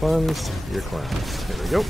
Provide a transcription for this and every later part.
cleansed. You're cleansed. Here we go.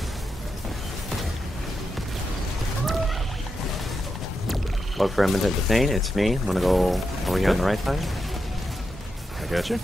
Look for imminent detain. It's me. I'm gonna go over here on the right side. I got you.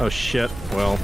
Oh shit. Well,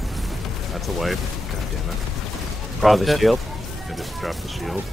that's a wave. God damn it. Draw the it. shield. I just dropped the shield.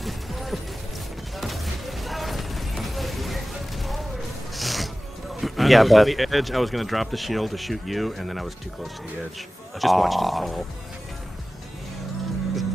I Yeah, was on the edge. I was gonna drop the shield to shoot you, and then I was too close to the edge. I just watched him Aw. fall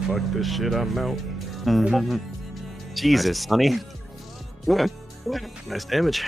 fuck this shit, I'm out. Mm-hmm. Jesus, honey. Nice. nice damage.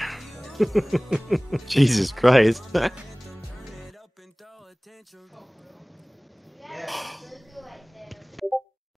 Jesus Christ.